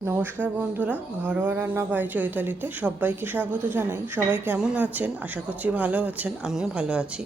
নমস্কার বন্ধুরা, ঘরোয়া রান্না বাই চৈতালিতে সবাইকে স্বাগত জানাই। সবাই কেমন আছেন? আশা করছি ভালো আছেন, আমিও ভালো আছি।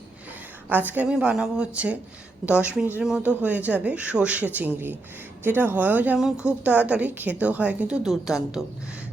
আজকে আমি বানাবো হচ্ছে দশ মিনিটের মতো হয়ে যাবে সর্ষে চিংড়ি, যেটা হয়ও যেমন খুব তাড়াতাড়ি, খেতেও হয় কিন্তু দুর্দান্ত।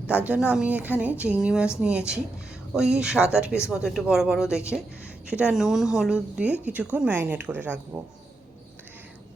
তার জন্য আমি এখানে চিংড়ি মাছ নিয়েছি, ওই সাত আট পিস মতো একটু বড় বড় দেখে। সেটা নুন, হলুদ দিয়ে কিছুক্ষণ ম্যারিনেট করে রাখব।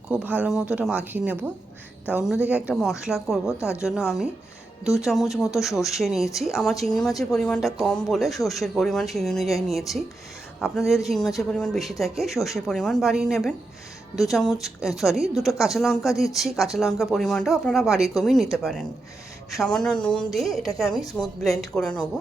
খুব ভালো মতো ওটা মাখিয়ে নেব। তা অন্যদিকে একটা মশলা করব, তার জন্য আমি দু চামচ মতো সর্ষে নিয়েছি। আমার চিংড়ি মাছের পরিমাণটা কম বলে সর্ষের পরিমাণ সেই অনুযায়ী নিয়েছি। আপনাদের যদি চিংড়ি মাছের পরিমাণ বেশি থাকে, সর্ষের পরিমাণ বাড়িয়ে নেবেন। দু চামচ সরি দুটো কাঁচা লঙ্কা দিচ্ছি। কাঁচা লঙ্কার পরিমাণটাও আপনারা বাড়িয়ে কমিয়ে নিতে পারেন। সামান্য নুন দিয়ে এটাকে আমি স্মুথ ব্লেন্ড করে নেব।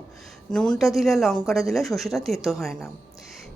নুনটা দিলে, লঙ্কাটা দিলে সর্ষেটা তেতো হয় না।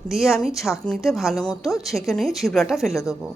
দিয়ে আমি ছাঁকনিতে ভালো মতো ছেঁকে নিয়ে ছিবড়াটা ফেলে দেবো।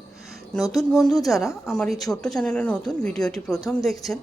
নতুন বন্ধু যারা আমার এই ছোট্ট চ্যানেলে নতুন, ভিডিওটি প্রথম দেখছেন,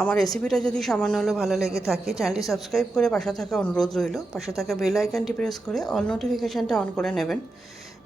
আমার রেসিপিটা যদি সামান্য হলেও ভালো লেগে থাকে চ্যানেলটি সাবস্ক্রাইব করে পাশে থাকা অনুরোধ রইল। পাশে থাকা বেল আইকনটি প্রেস করে অল নোটিফিকেশানটা অন করে নেবেন,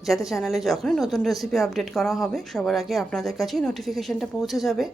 যাতে চ্যানেলে যখনই নতুন রেসিপি আপডেট করা হবে, সবার আগে আপনাদের কাছেই নোটিফিকেশানটা পৌঁছে যাবে।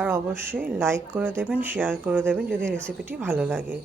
আর অবশ্যই লাইক করে দেবেন শেয়ার করে দেবেন যদি রেসিপিটি ভালো লাগে।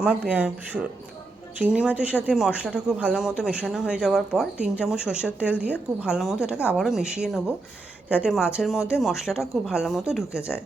আমার চিংড়ি মাছের সাথে মশলাটা খুব ভালো মতো মেশানো হয়ে যাওয়ার পর তিন চামচ সর্ষের তেল দিয়ে খুব ভালো মতো এটাকে আবারও মিশিয়ে নেব, যাতে মাছের মধ্যে মশলাটা খুব ভালো মতো ঢুকে যায়।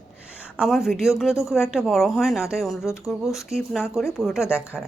আমার ভিডিওগুলো তো খুব একটা বড় হয় না, তাই অনুরোধ করব স্কিপ না করে পুরোটা দেখার।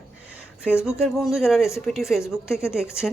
ফেসবুকের বন্ধু যারা রেসিপিটি ফেসবুক থেকে দেখছেন,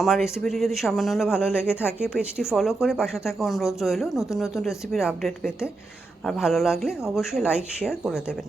আমার রেসিপিটি যদি সামান্য হলে ভালো লেগে থাকে, পেজটি ফলো করে পাশে থাকা অনুরোধ রইল নতুন নতুন রেসিপির আপডেট পেতে। আর ভালো লাগলে অবশ্যই লাইক, শেয়ার করে দেবেন।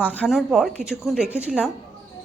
মাখানোর পর কিছুক্ষণ রেখেছিলাম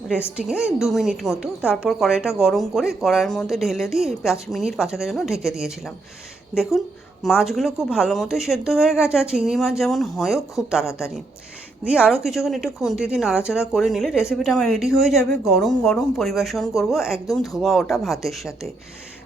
রেস্টিংয়ে দু মিনিট মতো। তারপর কড়াইটা গরম করে কড়াইয়ের মধ্যে ঢেলে দিয়ে পাঁচ মিনিট পাঁচাকের জন্য ঢেকে দিয়েছিলাম। দেখুন, মাছগুলো খুব ভালো মতো সেদ্ধ হয়ে গেছে আর চিংড়ি মাছ যেমন হয়ও খুব তাড়াতাড়ি। দিয়ে আরও কিছুক্ষণ একটু খুন্তি দিয়ে নাড়াচাড়া করে নিলে রেসিপিটা আমার রেডি হয়ে যাবে। গরম গরম পরিবেশন করব একদম ধোয়া ওটা ভাতের সাথে।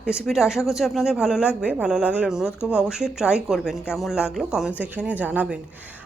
রেসিপিটা আশা করছি আপনাদের ভালো লাগবে। ভালো লাগলে অনুরোধ করব অবশ্যই ট্রাই করবেন। কেমন লাগল কমেন্ট সেকশনে জানাবেন।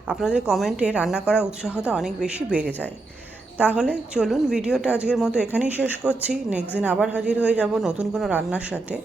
আপনাদের কমেন্টে রান্না করার উৎসাহটা অনেক বেশি বেড়ে যায়। তাহলে চলুন ভিডিওটা আজকের মতো এখানেই শেষ করছি। নেক্সট দিন আবার হাজির হয়ে যাব নতুন কোনো রান্নার সাথে।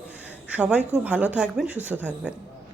সবাই খুব ভালো থাকবেন, সুস্থ থাকবেন।